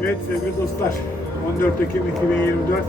Evet sevgili dostlar, 14 Ekim 2024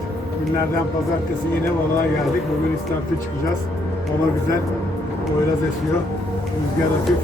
günlerden pazartesi yine balığa geldik. Bugün istirahatte çıkacağız. Hava güzel, boyraz esiyor, rüzgar hafif.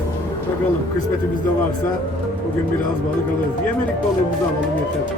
Bakalım kısmetimizde varsa bugün biraz balık alırız. Yemelik balığımızı alalım yeter.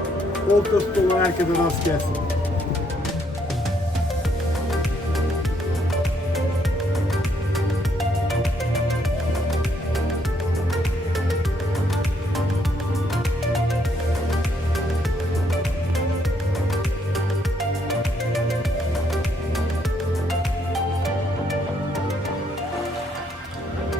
Oltası dolu herkese rast gelsin.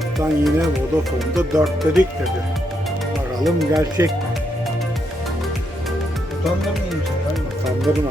Kaptan yine Vodafone'da dörtledik dedi. Bakalım gerçek mi? Utandırmayayım seni. Aynen. Sandırma.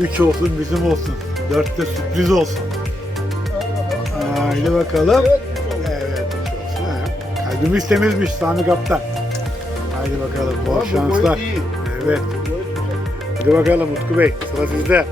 Üç olsun bizim olsun. Dörtte sürpriz olsun. Haydi bakalım. Evet, üç oldu. Evet üç olsun. Ha. Kalbimiz temizmiş Sami Kaptan. Haydi bakalım. Bol şanslar. Evet. Hadi bakalım Utku Bey. Sıra sizde.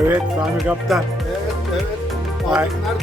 evet Sami Kaptan. Evet, evet. Ay. Altınlar.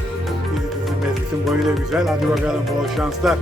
Bizi dizin mezgisin boyu da güzel. Hadi bakalım bol şanslar.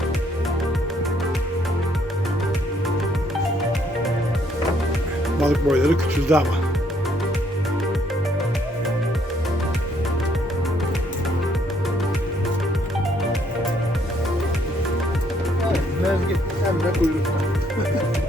Balık boyları küçüldü ama. Mezgit hem de kuyruk.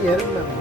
Ama yerim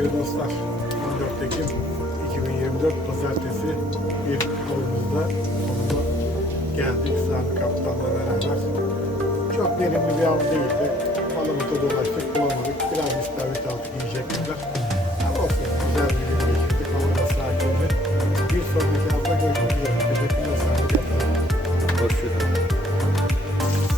Sevgili dostlar, 14 Ekim 2024 Pazartesi bir avımızda sonuna geldik Sami Kaptan'la beraber. Çok verimli bir av değildi. Palamut'a dolaştık, bulamadık. Biraz istavrit aldık yiyecek kadar.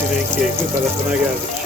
Şirin keyifli tarafına geldik.